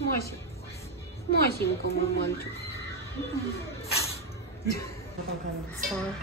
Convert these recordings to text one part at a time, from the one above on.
Масик. Масенька мой мальчик.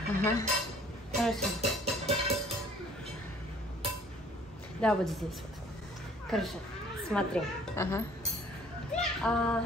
Ага. Хорошо. Да, вот здесь вот. Хорошо. Смотри. Ага. А...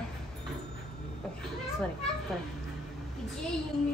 Ой, Смотри, смотри.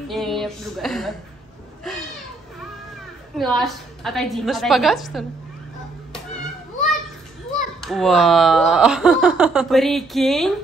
Не-не-не, другая. Милаш, отойди. На отойди. шпагат, что ли? Вау! Прикинь.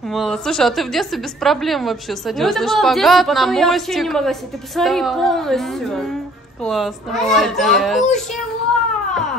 Молодец. Слушай, а ты в детстве без проблем вообще Ну садилась это на в детстве, шпагат, на потом я вообще не мостик? могла сидеть. Ты посмотри Да. полностью. Мгм. Классно, молодец.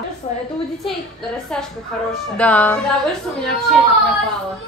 Выросла. Это у детей растяжка хорошая. Да. Когда выросла, у меня вообще это пропало.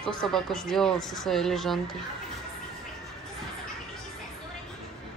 Что собака сделала со своей лежанкой?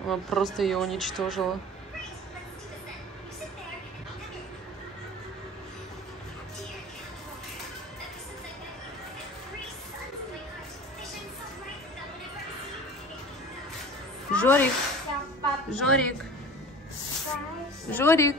Она просто ее уничтожила. Жорик, Жорик, Жорик.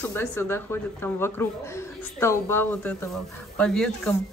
Туда-сюда ходит там вокруг столба вот этого по веткам.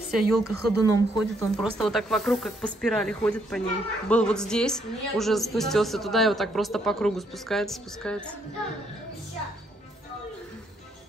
Вся елка ходуном ходит, он просто вот так вокруг, как по спирали ходит по ней. Был вот здесь, уже спустился туда и вот так просто по кругу спускается, спускается.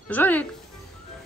Жорик!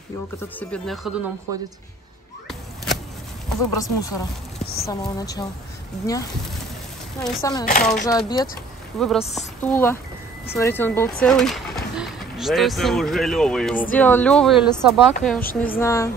Елка тут все бедная ходуном ходит. Выброс мусора с самого начала дня. Ну, не с самого начала, уже обед. Выброс стула. Смотрите, он был целый. Да Что с это ним уже Лева его. сделал Лева или собака, я уж не знаю.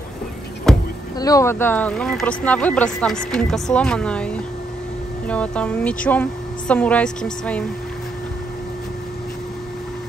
Лева, да. Ну, мы просто на выброс, там спинка сломана, и Лева там мечом самурайским своим.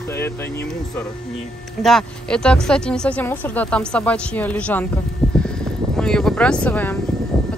Да это не мусор, не. Да, это, кстати, не совсем мусор, да, там собачья лежанка. Мы ее выбрасываем,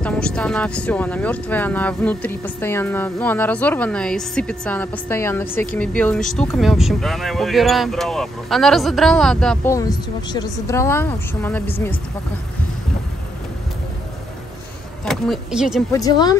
потому что она все, она мертвая, она внутри постоянно, ну, она разорванная и сыпется она постоянно всякими белыми штуками, в общем. Да она его Убираем. просто. Она разодрала, да, полностью вообще разодрала. В общем, она без места пока. Так, мы едем по делам.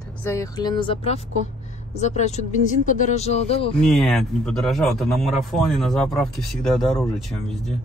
Так, заехали на заправку. Заправить что-то бензин подорожал, да, Вов? Нет, не подорожал. Это на марафоне, на заправке всегда дороже, чем везде.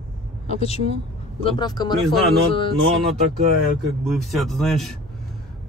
А почему? Заправка Не марафон знаю, но, но она такая, как бы вся, ты знаешь,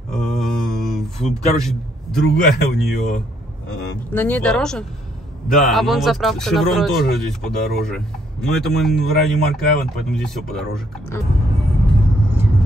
э, короче, другая у нее. э, На ней ба- дороже? Да, А вон вот заправка Шеврон напротив. тоже здесь подороже. Но это мы в районе Марк Айленд, поэтому здесь все подороже. бы.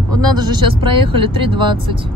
Вот надо же сейчас проехали 3,20.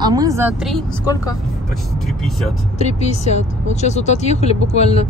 А мы за 3, сколько? Почти 3,50. 3,50. Вот сейчас вот отъехали буквально,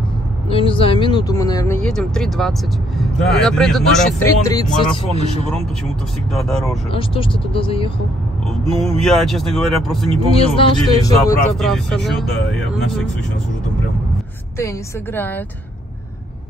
ну, не знаю, минуту мы, наверное, едем, 3,20. Да, На предыдущий марафон, 3,30. марафон и Шеврон почему-то всегда дороже. А что ж ты туда заехал? Ну, я, честно говоря, просто не помню, знал, где что здесь еще будет заправки, здесь заправка, еще, да? да. Я Мгм. на всякий случай у нас уже там прям... В теннис играет.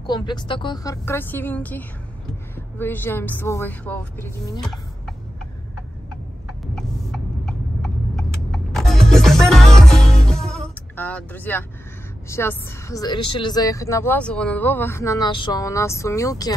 Комплекс такой красивенький. Выезжаем с Вовой. Вова впереди меня. А, друзья, сейчас решили заехать на Блазу, вон он Вова, на нашу. У нас у Милки.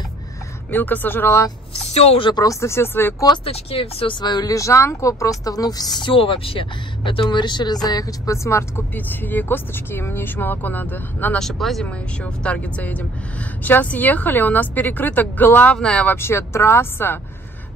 Милка сожрала все уже, просто все свои косточки, всю свою лежанку, просто, ну, все вообще. Поэтому мы решили заехать в Пэтсмарт купить ей косточки, и мне еще молоко надо. На нашей плазе мы еще в Таргет заедем. Сейчас ехали, у нас перекрыта главная вообще трасса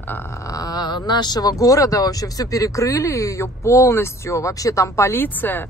а, нашего города, вообще все перекрыли ее полностью. Вообще там полиция.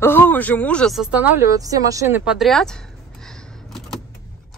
Уже ужас, останавливают все машины подряд.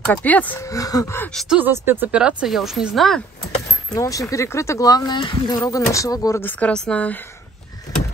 Капец, что за спецоперация, я уж не знаю. Ну, в общем, перекрыта главная дорога нашего города, скоростная.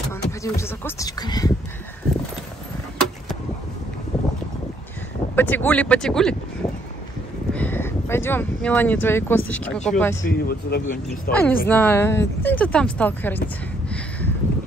Ладно, пойдемте за косточками. Потягули, потягули. Пойдем, Мелани, твои косточки А покупать. ты вот сюда? А, не знаю. Это там стал какая разница.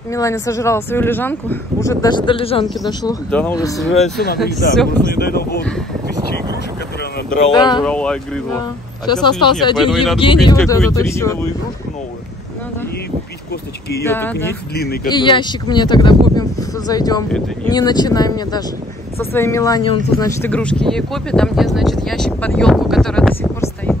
Мелания сожрала свою лежанку. Уже даже до лежанки дошло. Да она уже сожрает все на три Всё. да, Просто не до этого было тысячи игрушек, которые она драла, Да. жрала и грызла. Да. А Сейчас щас остался нет, один поэтому ей надо Евгений, купить вот какую-нибудь и резиновую игрушку новую Ну да. и купить косточки. Ее Да, только да. не длинный, И который... ящик мне тогда купим, зайдем. Это нет. Не начинай мне даже. Со своей Милани он значит, игрушки ей купит, а мне, значит, ящик под елку, которая до сих пор стоит,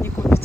не купит.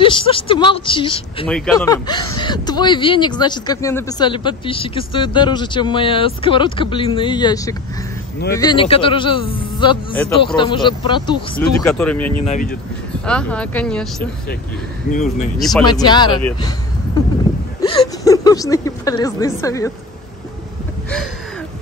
Ты что ж ты молчишь? Мы экономим. Твой веник, значит, как мне написали подписчики, стоит дороже, чем моя сковородка блинная и ящик. Ну, Веник, просто который уже за- сдох, там уже протух, стух. Люди, которые меня ненавидят. Ага, конечно. Всякие ненужные, неполезные Шматяра. советы. Нужный и полезный совет.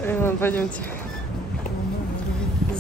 Э, Пойдемте.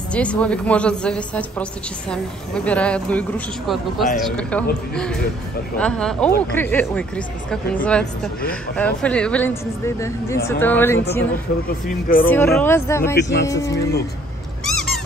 Здесь Вовик может зависать просто часами, выбирая одну игрушечку, одну косточку. А, вот уже пошел. Ага. О, Кри- э, ой, Крисмас, как он называется-то? Э, Фали- Валентинс Дэй, да. День Святого А, Валентина. Вот эта, вот эта свинка Всё ровно розовое. на 15 минут.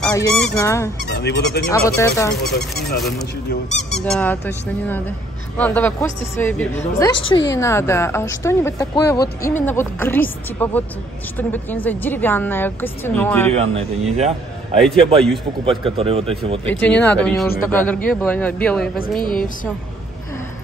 А, я не знаю. Да, и вот это не А надо. вот это? Вот это не надо, что делать? Да, точно, не надо. Ладно, давай кости свои бери. Ну. Знаешь, что ей надо? А, что-нибудь такое вот, именно вот грызть, типа вот что-нибудь, я не знаю, деревянное, костяное. Нет, деревянное это нельзя. А эти я боюсь покупать, которые вот эти вот Эти такие не надо, у нее уже коричневые, такая да. аллергия была. Белые возьми ей и все.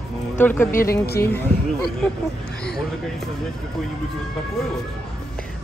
Ну, Только ну, беленький. Можно, конечно, взять какой-нибудь вот такой вот.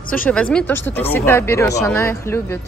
Слушай, возьми то, что ты Рога, всегда берешь, рога, она вот. их любит.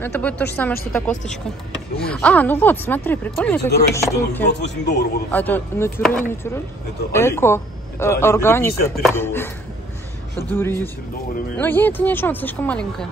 Это будет то же самое, что та косточка. Думаешь, А, ну вот, смотри, прикольные эти какие-то штуки. 28 долларов будут. А это натюрель, натюрель? Это. Эко, Это э. Это органик. 53 доллара. Дуреть. 7 долларов. Ну, ей это ни о чем, это слишком маленькая.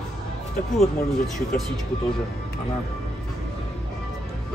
Такую вот можно взять еще косичку тоже. Она...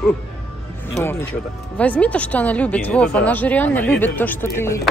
Ух, ничего-то. Возьми то, что она любит, Не, Вов, да. она же реально Она любит это то, любит, что ты... любит.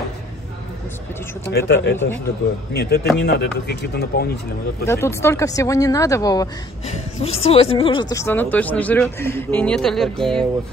Господи, что там Это, такое это что такое? Нет, это не надо, это какие-то наполнители. вот это Да тут не надо. столько всего не надо, Вова. Просто возьми уже то, что она А вот точно смотри, жрет. 4 И нет вот аллергии. вот.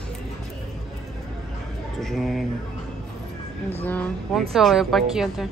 Тоже, знаю. Вон целые пакеты.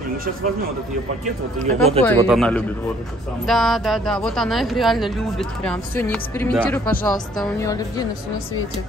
Не, мы сейчас возьмем вот этот ее пакет, вот, ее, А вот эти вот она любит, вот это самое. Да, да, да. Вот она их реально любит прям. Все, не экспериментируй, пожалуйста. У нее аллергия на все на свете.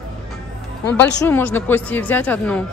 Вон большую можно Кости ей взять одну.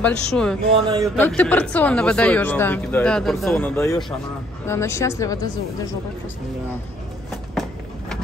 Большую. Ну, она ее Ну, ты порционно выдаешь, да. Да, Да, да, порционно даешь, она... Да, она счастлива до, до жопы просто. Да.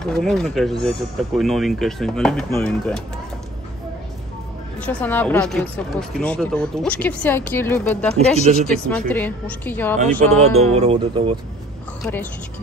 Тоже можно, конечно, взять вот такой новенькое что-нибудь. Она любит новенькое. Сейчас она А ушки? обрадуется Ушки, после ну вот это вот ушки. Ушки всякие любят, да. Ушки Хрящички, ты смотри. Ушки я Они по обожаю. 2 доллара вот это вот. Хрящички.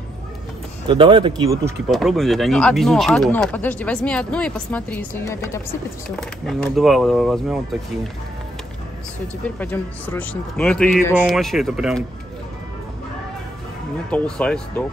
То давай такие вот ушки попробуем взять, они Ну, без одно, ничего. одно. Подожди, возьми одно и посмотри. Если ее опять обсыпать, все. Ну, два возьмем вот такие. Все, теперь пойдем срочно. Ну, это ей, Ящик. по-моему, вообще, это прям... Ну, tall size dog.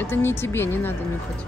Это не тебе, не надо нюхать.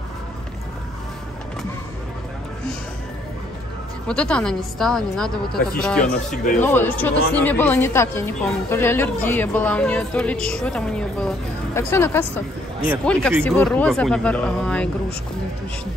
Вот это она не стала, не надо вот это Косички брать. она всегда её Ну, что-то Ну, с ними видит. было не так, я не помню. То ли аллергия была у нее, то ли что там у нее было. Так, все, на кассу. Нет, Сколько всего роза побор- да, А, игрушку, да, точно.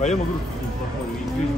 Пойдем игрушку.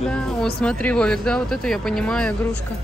Да, о, смотри, Вовик, да, вот эту я понимаю, игрушка.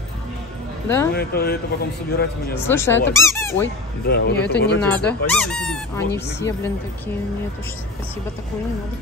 Да? Ну, это, это потом собирать. Слушай, а это... знаешь, при- Ой. Да, вот не, это вот не надо. Пойдем, они вот, все, блин, такие. Нет уж, спасибо, такую не надо.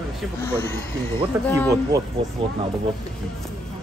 Смотри, Все покупали игрушки. Вот такие Да. вот, вот, вот, вот надо, вот такие.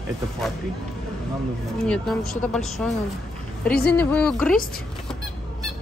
Это папи. Нам нужно. Нет, нам что-то большое надо. Резиновую грызть?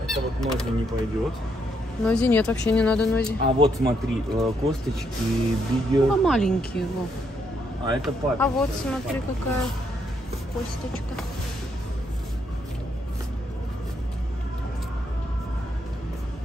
Это вот нози не пойдет. Нози нет, вообще не надо нози. А вот смотри, э, косточки, А бигер. маленькие его. А это папи. А вот смотри, какая косточка.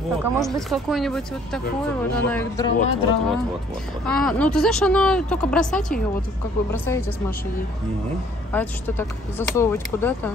Вот так, а может быть какой-нибудь вот такой вот, она их драла, вот, драла. Вот, вот, вот, вот. А, ну ты знаешь, она только бросать ее, вот как вы бросаете с ей. Ну, А это что так засовывать куда-то?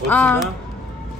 вот А. сюда.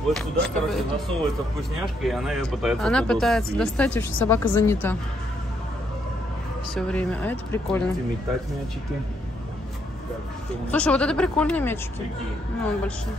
Вот сюда, Чтобы короче, это- засовывается вкусняшка, и она ее пытается Она пытается съесть. достать, и что собака занята. Все время. А это прикольно. Эти метать мячики. Так, что Слушай, вот это прикольные мячики. Ну, он большой.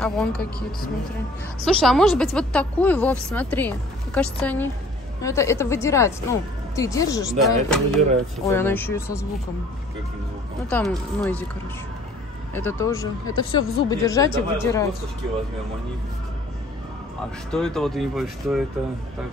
А вон какие-то, смотри. Слушай, а может быть вот такую, Вов, смотри. Мне кажется, они... Ну, это, это выдирать. Ну, ты держишь, да? Да, это выдирается, Ой, она еще и со звуком. Каким звуком? Ну, там нойзи, короче. Это тоже. Это все в зубы Нет, держать и вот выдирать. косточки возьмем, они... А что это, вот я не понимаю, что это? Так,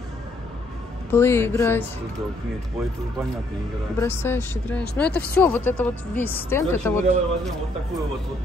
Плей играть. Судок. Нет, ой, это понятно играть. Бросаешь, играешь. Ну, это все, вот это вот весь стенд, Короче, это вот... возьмем вот такую вот, вот,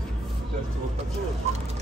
вот такую вот.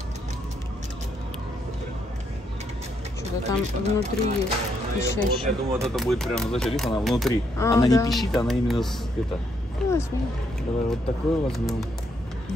Что-то там внутри Она, я, вот, я пищащее. думаю, вот это будет прямо за шериф, она внутри. А, она да. не пищит, она именно с это. Ну, возьми. Давай вот такую возьмем.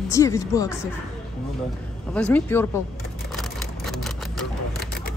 9 баксов. Ну да. А возьми Purple.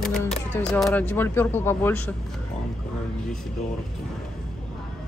Да, что ты взяла? Тем более Purple побольше. Он, короче, 10 долларов туда.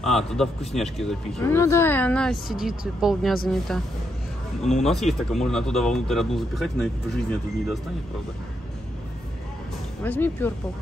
А, туда вкусняшки запихивают. Ну да, и она сидит полдня занята. Ну, у нас есть такая, можно оттуда вовнутрь одну запихать, она в жизни оттуда не достанет, правда. Возьми Purple.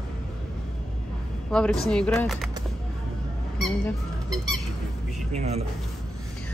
Лаврик с ней играет. Ну, да. Пищить не надо.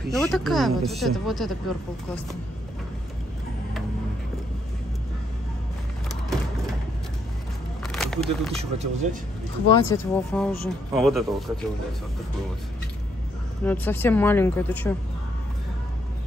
Ну вот Пищить такая вот, надо, вот всё. это, вот это Purple классно. Какую ты тут еще хотел взять? Хватит, Вов, а уже. А, вот это вот хотел взять, вот такой вот. Ну это совсем маленькая, ты что?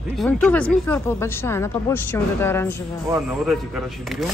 Видишь, Вон ту возьми. Purple большая, она побольше, чем вот эта оранжевая. Ладно, вот эти, короче, берем.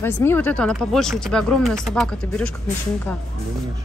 Возьми вот эту, она побольше, у тебя огромная собака, ты берешь как мишенька. Думаешь?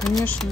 Конечно.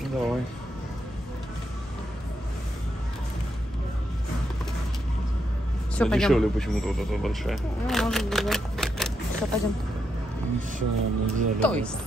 Ну, давай. Все, пойдем. Дешевле почему-то вот эта большая. Ну, может быть, да. Все, пойдем. Ну все, ладно, взяли. То есть.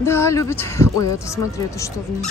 Да, любит. Ой, это смотри, это что в ней?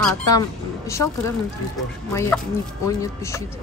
А, там пищалка, да, внутри? Моя. Ой, нет, пищит.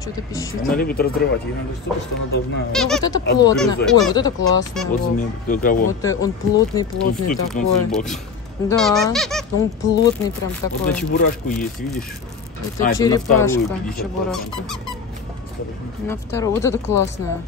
Что-то пищит. Она любит разрывать. Ей надо что-то, что она должна... Ну вот это плотно. Отгрызать. Ой, вот это классно. Вот Вов. за меня для кого? Вот э, он плотный, плотный 115 такой. баксов. Да, он плотный прям Вот такой. на чебурашку есть, видишь? Это А, это на вторую черепашка, 50%. чебурашка. На вторую. Вот это классная.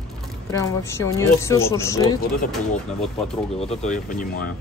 Прям вообще у нее Вот все плотно, шуршит. Вот, вот это плотное, вот потрогай, вот это я понимаю.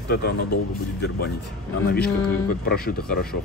Вот это она долго будет дербанить. Она, видишь, Мгм. как, как прошита хорошо.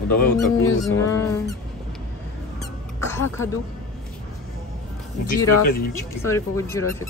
Ну давай вот такую Не вот. знаю. Какаду. Ну, здесь Жираф. крокодильчики. Смотри, какой жирафик.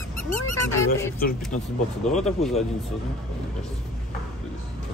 Это график тоже 15 баксов. Давай такой за 11 возьмем, мне кажется.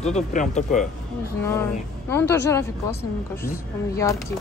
Вот это прям такая. Не знаю. Ну, он тоже жирафик классный, мне кажется. Он яркий.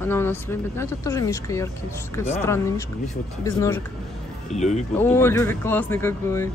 Она у нас любит. Но это тоже мишка яркий. Это какой-то Да. странный мишка. Есть вот Без такой. ножек. Левик вот О, такой. Левик классный какой.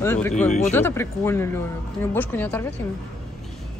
Вот, это Вот прикольно. и Вот еще. это прикольный Левик. У него бошку не оторвет ему?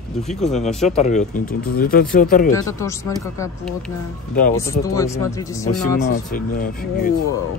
Да фиг знает, она все оторвет. Ну, Это все Да оторвет. это тоже, смотри, какая плотная. Да, вот и это стоит, тоже. смотрите, 17. 18, да, офигеть. Вау.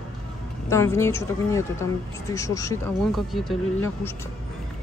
Там в ней что только нету, там что и шуршит, а вон какие-то ляхушки.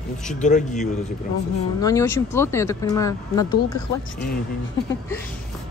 Вот чуть дорогие вот эти прям Ага. совсем. Но они очень плотные, я так понимаю, надолго хватит. Мгм.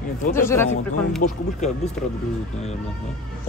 Нет, вот Это это жирафик вот, ну, бошку бышка быстро отгрызут, наверное. да.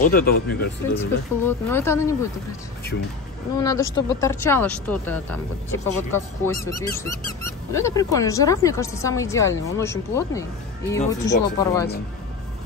Вот это вот, мне В кажется, даже, принципе, да? плотно. Но это она не будет брать. Почему? Ну, надо, чтобы торчало что-то там, вот типа вот как кость, вот видишь. вот. Вот это прикольно. Жираф, мне кажется, самый идеальный. Он очень плотный, и его 15 тяжело баксов, порвать. наверное.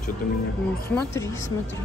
Что-то меня... Ну, смотри, смотри.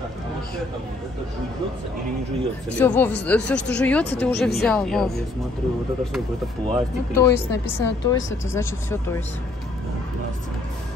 Так, а вот это, это жуется или не жуется? Все, Вов, все, что жуется, ты уже Нет, взял, я, Вов. я смотрю, вот это что, какой-то пластик Ну, тойс, что? написано тойс, это значит все тойс. Пластик.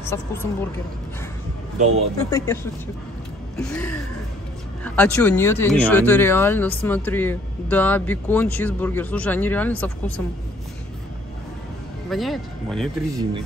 Со вкусом бургера. Да ладно. Я шучу. А чё, нет, я не, Не, шучу, это они- реально, смотри. Да, бекон, чизбургер. Слушай, они реально со вкусом. Воняет? Воняет резиной.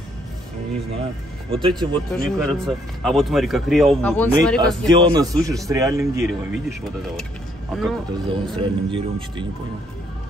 Ну, не знаю. Вот эти вот, Тоже мне не кажется... А вот смотри, как реал А вон Made, смотри, а какие сделано, слышишь, с реальным деревом. Видишь вот это вот? А Ну, как это сделано с реальным деревом, что-то я не понял.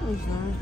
Не знаю.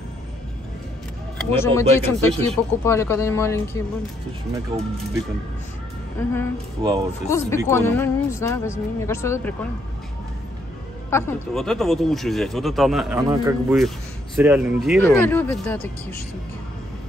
Боже, мы детям такие слышишь? покупали, когда они маленькие были. Слушай, Мэкл Бекон Угу. Флауэр. Вкус бекона, ну не знаю, возьми. Мне кажется, вот это прикольно. Вот Пахнет. это, вот это вот лучше взять. Вот это она, она как бы с реальным Ну, Она деревом. любит, да, такие штуки.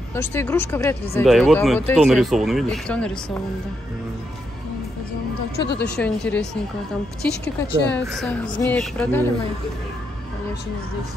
Потому что игрушка вряд ли зайдет. да, и вот, а на- вот кто эти- нарисован, И видишь? кто нарисован, да. Да. Что тут еще интересненького? Там птички качаются. Змеек птички. продали моих? Они еще не здесь.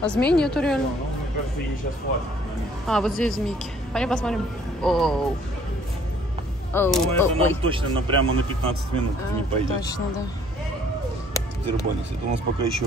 А змей нету реально. Ну, мне кажется, ей сейчас хватит. А, вот здесь змейки. Пойдем посмотрим. Оу. Оу, Ну, это оу, нам ой. точно на прямо на 15 минут А, не пойдет. Точно, да. Дербанис. Это у нас пока еще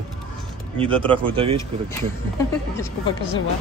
не дотрахивает овечку, так что Девочка пока жива.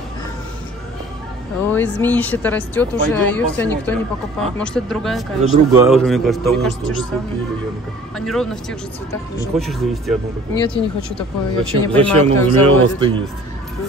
Ой, змеище-то растет уже, а ее все никто не покупает. А? Может, это другая, конечно. Это другая уже, мне кажется, Мне того, кажется, что купили, Ленка. Они ровно в тех же цветах Не лежат. хочешь завести одну такую? Нет, я не хочу такое. Я вообще не Зачем, понимаю, зачем кто нам их змеелас заводит. ты есть?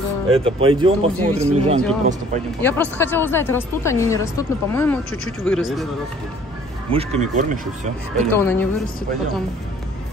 Да. Это, пойдем Это посмотрим лежанки, дело. просто пойдем Я просто хотела узнать, растут они, не растут, но, по-моему, чуть-чуть выросли. Конечно, растут. Мышками кормишь и все. Питона не вырастет Пойдем. потом.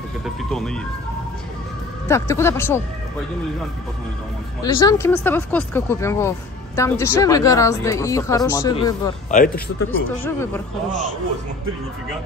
Так это питон и есть. Так, ты куда пошел? Пойдем лежанки посмотрим. вон. Лежанки мы с тобой в Костко купим, Вов. Там Да, дешевле понятно, гораздо и хороший посмотреть. выбор. А это что такое? Здесь тоже выбор хороший. А, вот, смотри, нифига.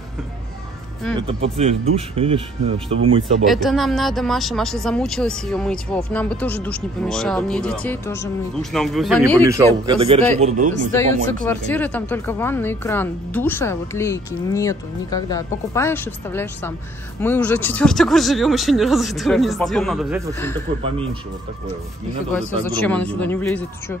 Это пациент душ, видишь, э, чтобы мыть собаку. Это нам надо, Маша. Маша замучилась ее мыть, Вов. Нам бы тоже душ не помешал. это Мне куда? детей тоже мыть. Душ нам В вообще не помешал. Когда сда- горячую воду дадут, мы сдаются квартиры, там только ванна и кран. Душа, вот лейки, нету никогда. Покупаешь и вставляешь сам. Мы уже четвертый год живем, еще ни разу этого не кажется, потом надо сделали. взять вот такое поменьше, вот такое вот. Не Нифига себе, зачем она сюда не влезет? Ты что?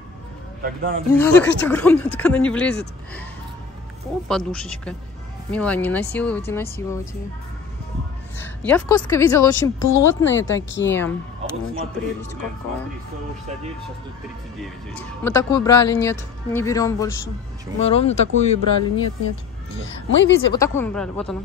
Тогда надо Не надо, говорит, огромная, так она не влезет. О, подушечка. Мила, не насиловать и насиловать ее. Я в Костко видела очень плотные такие. А вот Ой, смотри, прелесть какая. смотри, стоило 69, сейчас стоит 39, видишь? Мы такую брали, нет, не берем больше. Почему? Мы ровно такую и брали, нет, нет. Да. Мы видели, вот такую мы брали, вот она.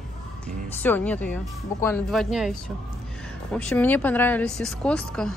М. Все, нет ее. Буквально два дня и все. В общем, мне понравились из Костка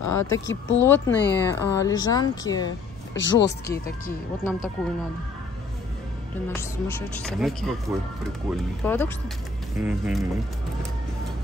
а, такие плотные а, лежанки, жесткие такие. Вот нам такую надо. Для нашей сумасшедшей Ну собаки. какой прикольный. Поводок что ли? Угу.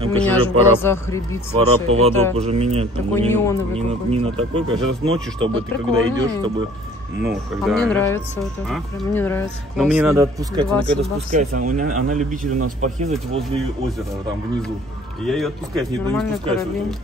У меня же в глазах рябит. Пора слушай, поводок уже менять. такой не, неоновый не, на, не на такой, конечно, это ночью, чтобы Это ты когда прикольный. идешь, чтобы, ну, когда... А мне нравится вот это. А? прям, Мне нравится. Но мне надо отпускать, она когда 20 баксов. спускается, она, она любитель у нас похизать возле озера, там внизу. И я ее отпускаю, никто не спускается. карабин.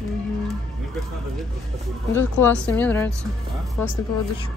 Мгм. Мне кажется, надо взять просто такой. Ну, Это классный, мне нравится. А? Классный поводочек.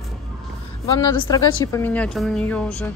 Вам надо строгачей поменять, он у нее уже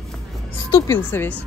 ступился весь.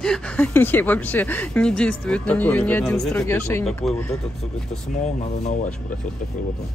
Ей вообще не действует Вот на нее ни один строгий вот ошейник. Такой вот этот, это смол, надо на лач брать, вот такой вот он.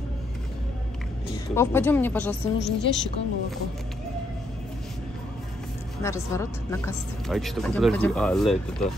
И Вов, пойдем мне, пожалуйста, нужен ящик, а молоко. На разворот, на каст. А что такое, подожди, пойдем. а, лед, это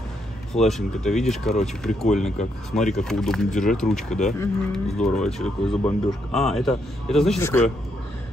флешинг, это видишь, короче, прикольно как. Смотри, как удобно держать ручка, да? Мгм. Здорово, а что такое за бомбежка? А, это, это знаешь такое?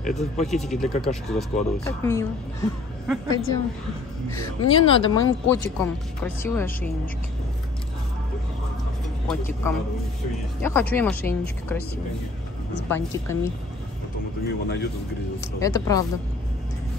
Это пакетики для какашек туда складываются. Как мило. Пойдем. Мне надо моим котикам красивые ошейнички. Есть. Я хочу им ошейнички красивые. С бантиками. Потом это мимо найдет и сгрызет. Это правда.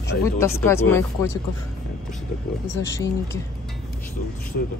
А Что это будет таскать что такое? моих котиков Это что такое? за ошейники? Что, что это?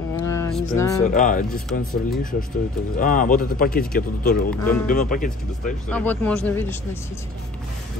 Не Диспенсер. знаю. А, диспенсер лиша, что это? А, вот это пакетики оттуда тоже. Вот А. говно пакетики достаешь, что А ли? вот можно, видишь, носить.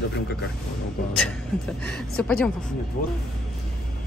Да прям какашка. Все, пойдем, Вов. Нет, вот.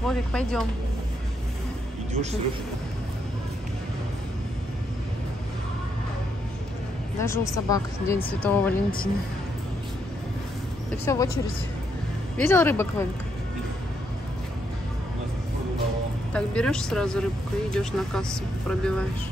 Вовик, пойдем. Идешь, слушай. Даже у собак День Святого Валентина. Ты все в очередь. Видел рыбок, Вовик? Так, берешь сразу рыбку и идешь на кассу, пробиваешь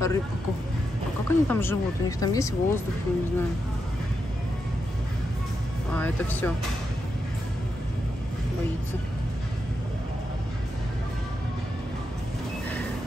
рыбку. А как они там живут? У них там есть воздух, я не знаю. А, это все. Боится.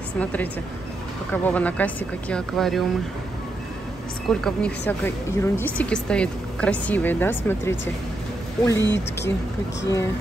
Смотрите, пока Вова на кассе, какие аквариумы. Сколько в них всякой ерундистики стоит красивой, да, смотрите. Улитки какие,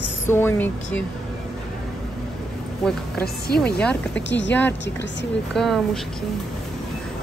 сомики. Ой, как красиво, ярко, такие яркие, красивые камушки.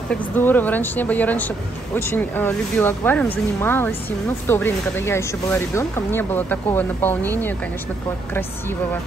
Так здорово, раньше не было. Я раньше очень э, любила аквариум, занималась им. Ну, в то время, когда я еще была ребенком, не было такого наполнения, конечно, красивого.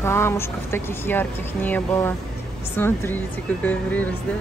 Камушков таких ярких не было. Смотрите, какая прелесть, да?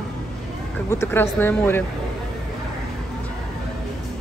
Как будто Красное море.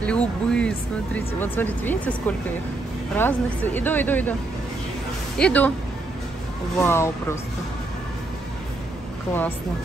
Любые, смотрите. Вот смотрите, видите, сколько их? Разных цветов. Иду, иду, иду. Иду. Вау, просто. Классно.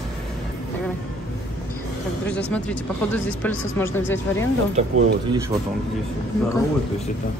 Так, друзья, смотрите, походу здесь пылесос можно взять в аренду. Вот такой вот, видишь, вот он здесь Ну-ка. здоровый, то есть это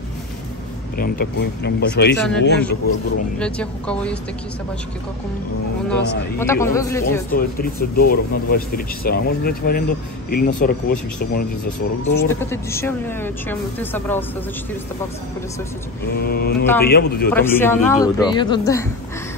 прям такой, прям большой. А если Специально он для- такой огромный? Для тех, у кого есть такие собачки, как у, Ну, у да, нас. Вот так он, Он выглядит. стоит 30 долларов на 24 часа. А можно взять в аренду или на 48 часов можно взять за 40 Слушай, долларов. так это дешевле, чем ты собрался за 400 баксов пылесосить. Э, Ну, Там это я буду делать, там люди будут профессионалы делать, да. приедут, да.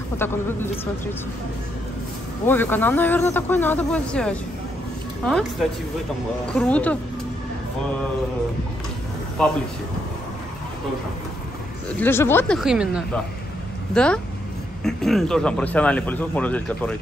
Вот так он выглядит, смотрите. Вовик, а нам, наверное, такой надо будет взять. А? Кстати, в этом... э, Круто. В э, паблисе тоже. Для животных именно? Да. Да? тоже там профессиональный пылесос можно взять, который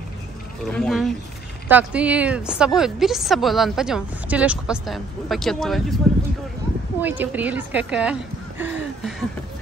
Мгм. моющий. Так, ты с собой, бери с собой, ладно, пойдем, в тележку поставим, пакет твой. Ой, тебе прелесть какая.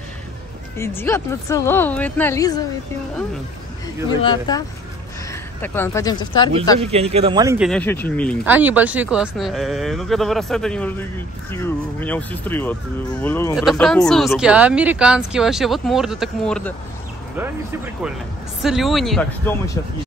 Идет, нацеловывает, нализывает его. Милота. Так, ладно, пойдемте в Таргет. Бульдожики, они когда маленькие, они вообще очень миленькие. Они большие, классные. Э, ну, когда вырастают, они уже такие, у меня у сестры вот. э, он Это французские, а американские вообще. Вот морда так морда. Да, они все прикольные. Слюни. Так, что мы сейчас едим?